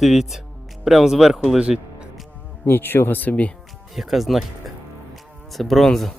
Дивіться, прямо зверху лежить. Нічого собі, яка знахідка. Це бронза.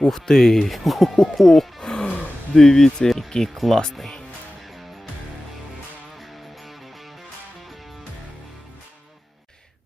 Ух ти! Ху-ху-ху. Дивіться, який класний.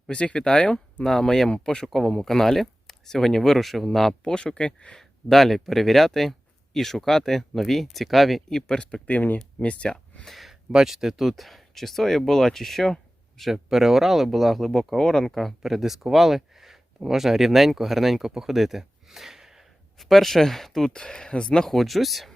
Усіх вітаю на моєму пошуковому каналі. Сьогодні вирушив на пошуки, далі перевіряти і шукати нові, цікаві і перспективні місця. Бачите, тут чи соя була, чи що. Вже переорали, була глибока оранка, передискували, то можна рівненько, гарненько походити. Вперше тут знаходжусь.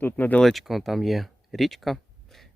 Тут недалечко там є річка.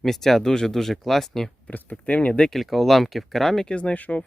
Місця дуже-дуже класні, перспективні. Декілька уламків кераміки знайшов.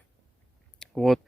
От.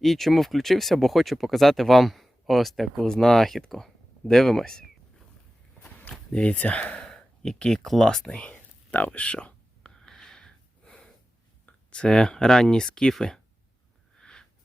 І чому включився? Бо хочу показати вам ось таку знахідку. Дивимось. Дивіться, який класний. Та ви що? Це ранні скіфи.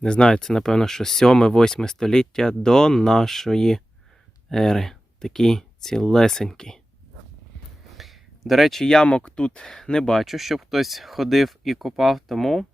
Не знаю, це напевно, що 7-8 століття до нашої ери. Такий цілесенький. До речі, ямок тут не бачу, щоб хтось ходив і копав, тому,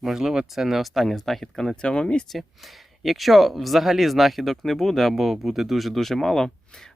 можливо, це не остання знахідка на цьому місці. Якщо взагалі знахідок не буде або буде дуже-дуже мало,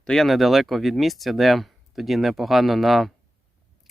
то я недалеко від місця, де тоді непогано на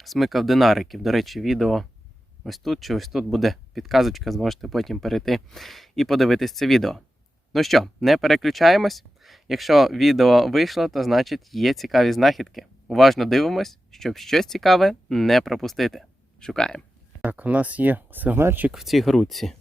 смикав динариків. До речі, відео ось тут чи ось тут буде підказочка, зможете потім перейти і подивитись це відео. Ну що, не переключаємось. Якщо відео вийшло, то значить є цікаві знахідки. Уважно дивимось, щоб щось цікаве не пропустити. Шукаємо. Так, у нас є сигнальчик в цій грудці.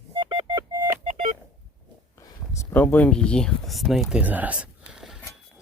Спробуємо її знайти зараз.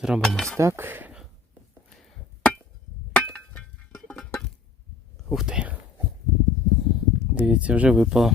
Зробимо ось так. Ух ти. Дивіться, вже випало.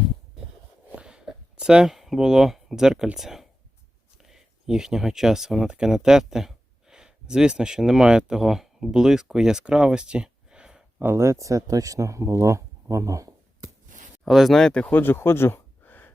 Це було дзеркальце їхнього часу. Воно таке натерте. Звісно, що немає того блиску яскравості, але це точно було воно. Але знаєте, ходжу, ходжу,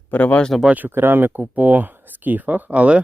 переважно бачу кераміку по скіфах, але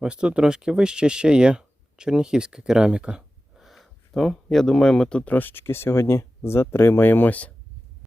ось тут трошки вище ще є черніхівська кераміка. То, я думаю, ми тут трошечки сьогодні затримаємось.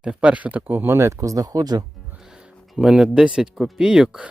Я вперше таку монетку знаходжу. У мене 10 копійок.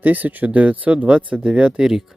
1929 рік.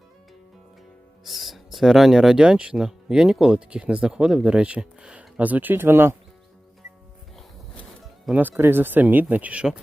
Це рання радянщина. Я ніколи таких не знаходив, до речі. А звучить вона. Вона, скоріше за все, мідна чи що.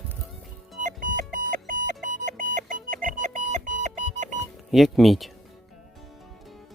Як мідь.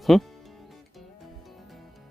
Хм?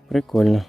Прикольно.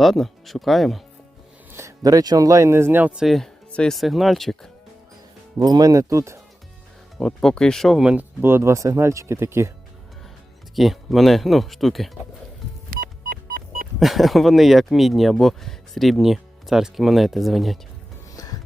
Ладно, шукаємо. До речі, онлайн не зняв цей, цей сигнальчик, бо в мене тут, от поки йшов, в мене тут було два сигнальчики такі. Такі мене, ну, штуки. Вони як мідні або срібні царські монети дзвонять.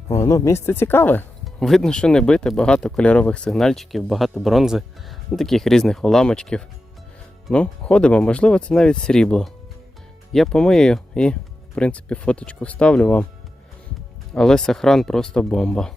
О, ну, місце цікаве. Видно, що не бите, багато кольорових сигнальчиків, багато бронзи, ну, таких різних уламочків. Ну, ходимо, можливо, це навіть срібло. Я помию і, в принципі, фоточку вставлю вам. Але сохран просто бомба.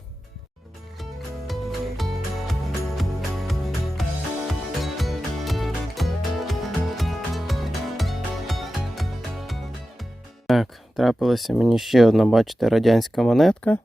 Так, трапилася мені ще одна, бачите, радянська монетка.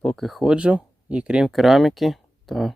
Поки ходжу. І крім кераміки, то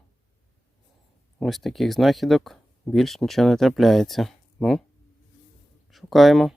ось таких знахідок більш нічого не трапляється. Ну, шукаємо.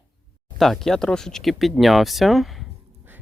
Так, я трошечки піднявся.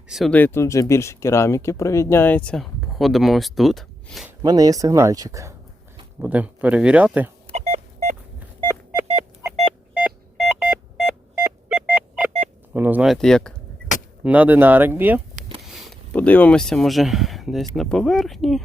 Сюди тут вже більше кераміки провідняється. Походимо ось тут. У мене є сигнальчик. Будемо перевіряти. Воно, знаєте, як на динарик б'є. Подивимося, може, десь на поверхні.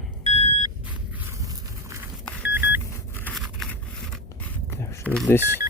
Так, щось десь.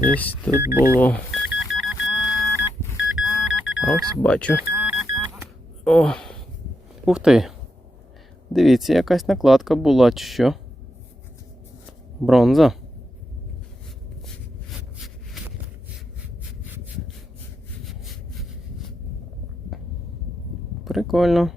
Десь тут було. Ось бачу. О! Ух ти! Дивіться, якась накладка була чи що. Бронза. Прикольно.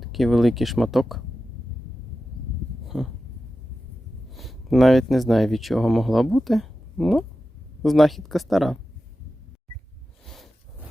Такий великий шматок. Навіть не знаю від чого могла бути. Ну, знахідка стара.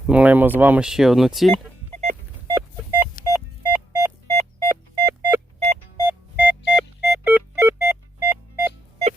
Маємо з вами ще одну ціль.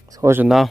Схоже на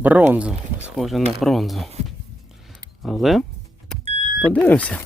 бронзу. Схоже на бронзу. Але подивимося.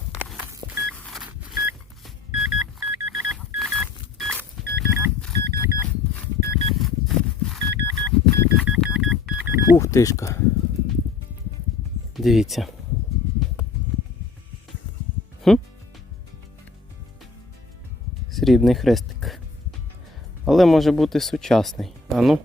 Ух тишка. Дивіться. Хм? Срібний хрестик. Але може бути сучасний. А ну,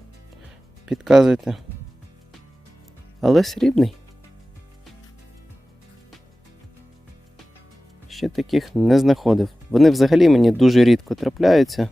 підказуйте. Але срібний. Ще таких не знаходив. Вони взагалі мені дуже рідко трапляються.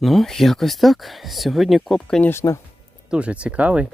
Ну, якось так. Сьогодні коп, звісно, дуже цікавий.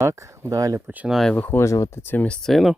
Так, далі починаю вихожувати цю місцину.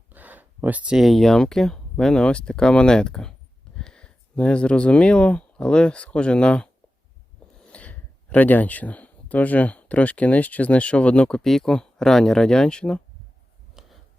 Ось цієї ямки в мене ось така монетка. Не зрозуміло, але схоже на радянщину. Тож трошки нижче знайшов одну копійку. Рання радянщина.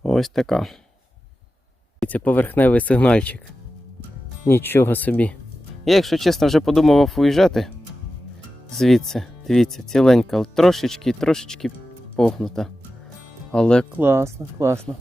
Ось така. Це поверхневий сигнальчик. Нічого собі. Я, якщо чесно, вже подумав уїжджати звідси. Дивіться, ціленька, трошечки, трошечки погнута. Але класно, класно.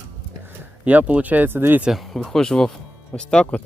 Я, виходить, дивіться, виходжував ось так от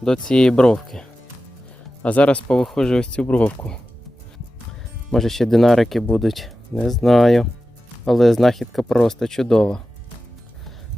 до цієї бровки. А зараз повиходжу ось цю бровку. Може ще динарики будуть, не знаю. Але знахідка просто чудова.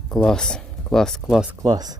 Клас, клас, клас, клас.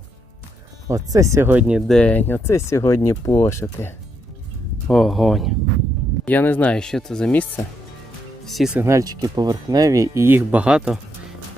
Оце сьогодні день, оце сьогодні пошуки. Огонь. Я не знаю, що це за місце. Всі сигнальчики поверхневі і їх багато.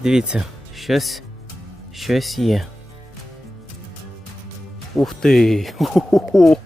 Дивіться, щось, щось є. Ух ти! Ху-ху-ху.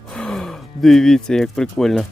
Дивіться, як прикольно.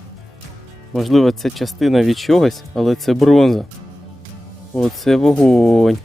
Можливо, це частина від чогось, але це бронза. Оце вогонь.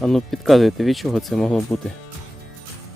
А ну підказуйте, від чого це могло бути.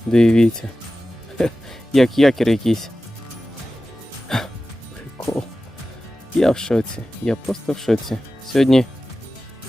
Дивіться. Як якір якийсь. Прикол. Я в шоці. Я просто в шоці. Сьогодні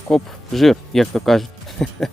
коп жир, як то кажуть.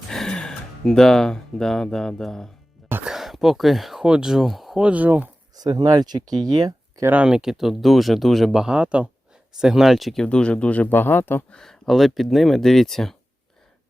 Да, да, да, да. Так, поки ходжу, ходжу, сигнальчики є. Кераміки тут дуже-дуже багато. Сигнальчиків дуже-дуже багато. Але під ними, дивіться,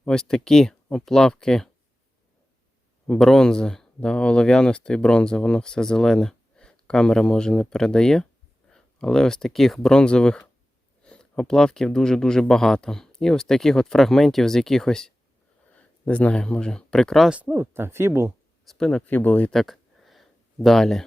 ось такі оплавки бронзи, да, олов'яностої бронзи, воно все зелене. Камера може не передає. Але ось таких бронзових оплавків дуже-дуже багато. І ось таких от фрагментів з якихось, не знаю, може, прикрас, ну там фібул, спинок фібул і так далі.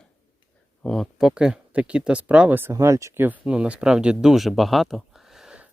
От, Поки такі-то справи, сигнальчиків ну, насправді дуже багато.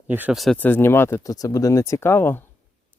Якщо все це знімати, то це буде нецікаво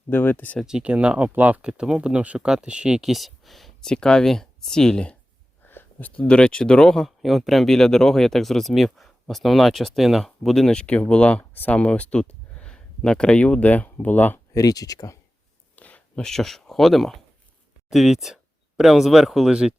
дивитися тільки на оплавки, тому будемо шукати ще якісь цікаві цілі. Ось тут, до речі, дорога. І от прямо біля дороги, я так зрозумів, основна частина будиночків була саме ось тут, на краю, де була річечка. Ну що ж, ходимо. Дивіться, прямо зверху лежить.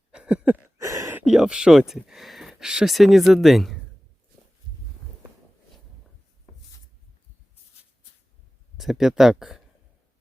Я в шоці. Що сьогодні за день? Це п'ятак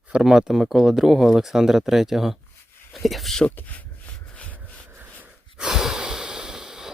формату Микола II, Олександра III. Я в шокі.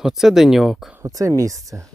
Оце деньок, оце місце.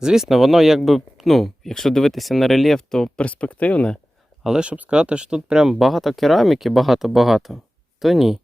Звісно, воно якби, ну, якщо дивитися на рельєф, то перспективне. Але щоб сказати, що тут прям багато кераміки, багато-багато, то ні.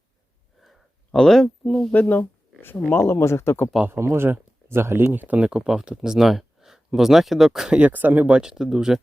Але, ну, видно, що мало може хто копав, а може взагалі ніхто не копав тут, не знаю. Бо знахідок, як самі бачите, дуже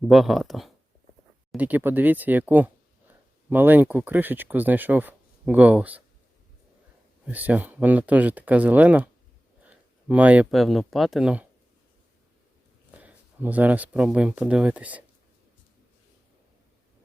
багато. Тільки подивіться, яку маленьку кришечку знайшов Гоус. Ось, вона теж така зелена, має певну патину. Ну, зараз спробуємо подивитись.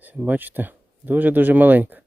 Ось, бачите, дуже-дуже маленька.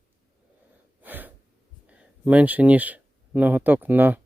Менше, ніж ноготок на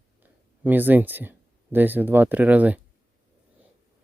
мізинці. Десь в 2-3 рази.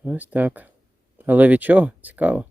Ось так. Але від чого? Цікаво.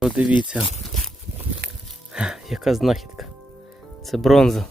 Подивіться, яка знахідка. Це бронза.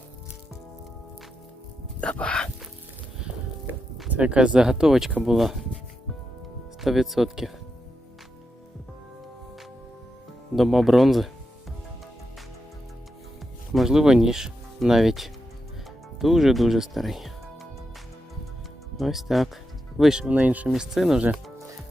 Це якась заготовочка була. 100%. Дома бронзи. Можливо, ніж навіть дуже-дуже старий. Ось так. Вийшов на іншу місцину вже.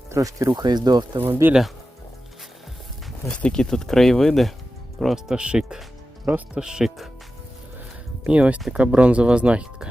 Трошки рухаюсь до автомобіля. Ось такі тут краєвиди. Просто шик. Просто шик. І ось така бронзова знахідка.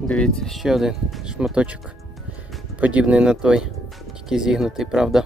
Дивіться, ще один шматочок. Подібний на той, тільки зігнутий, правда.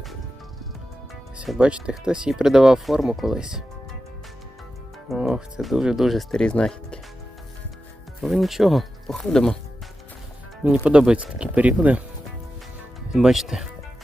Ось, бачите, хтось їй придавав форму колись. Ох, це дуже-дуже старі знахідки. Але нічого, походимо. Мені подобаються такі періоди. Бачите,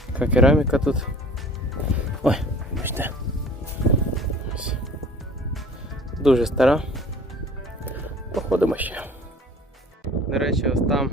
яка кераміка тут. Ой, бачите. Ось. Дуже стара. Походимо ще. До речі, ось там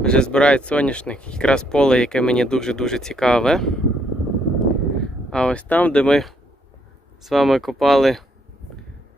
вже збирають соняшник, якраз поле, яке мені дуже-дуже цікаве. А ось там, де ми з вами копали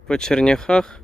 по черняхах,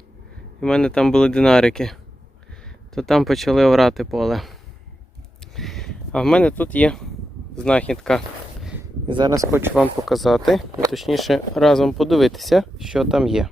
і в мене там були динарики, то там почали орати поле. А в мене тут є знахідка. І зараз хочу вам показати, точніше разом подивитися, що там є.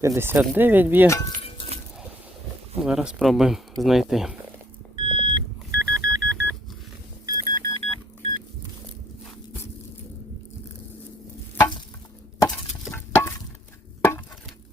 59 б'є. Зараз спробуємо знайти.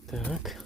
Так.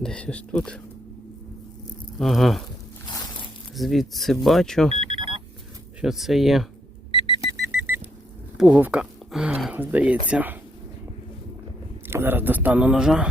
Десь ось тут. Ага. Звідси бачу, що це є пуговка. Здається. Зараз достану ножа.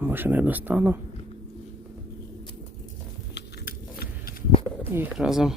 Може не достану. І разом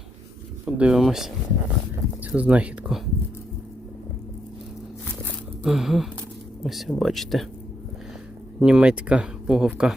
подивимось цю знахідку. Угу. Ось бачите. Німецька пуговка